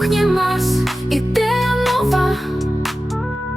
кухні нас іде нова,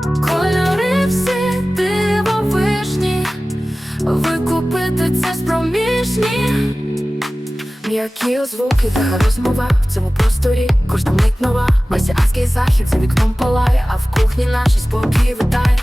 кольори всі дивовижні, викупити це спроміжні. М'які звуки тиха розмова в цьому просторі кожна мить нова. Масіанський захід за вікном палає, а в кухні нашій спокій витає.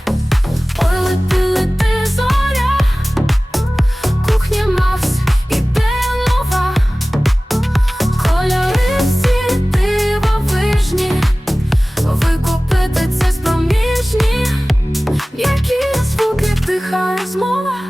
Вдихає змова.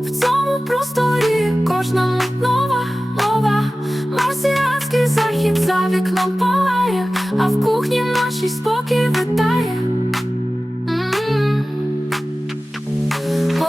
В цьому просторі кожна нова, нова, марсіанський захід за вікном палає, а в кухні нашій спокій витає.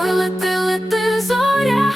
Ой, лети, лети, зоря,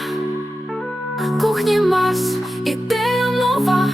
кухні Марс, ідея нова,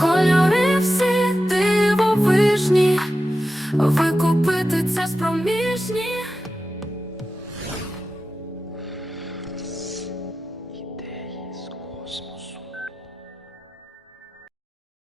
кольори всі дивовижні, викупити це спроміжні.